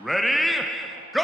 Ready, go!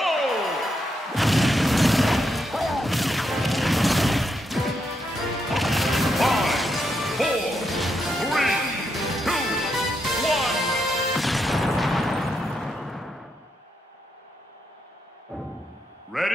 Ready,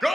go!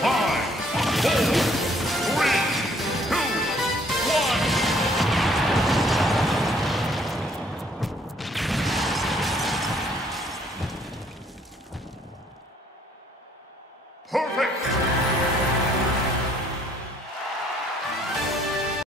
Five, four, Perfect!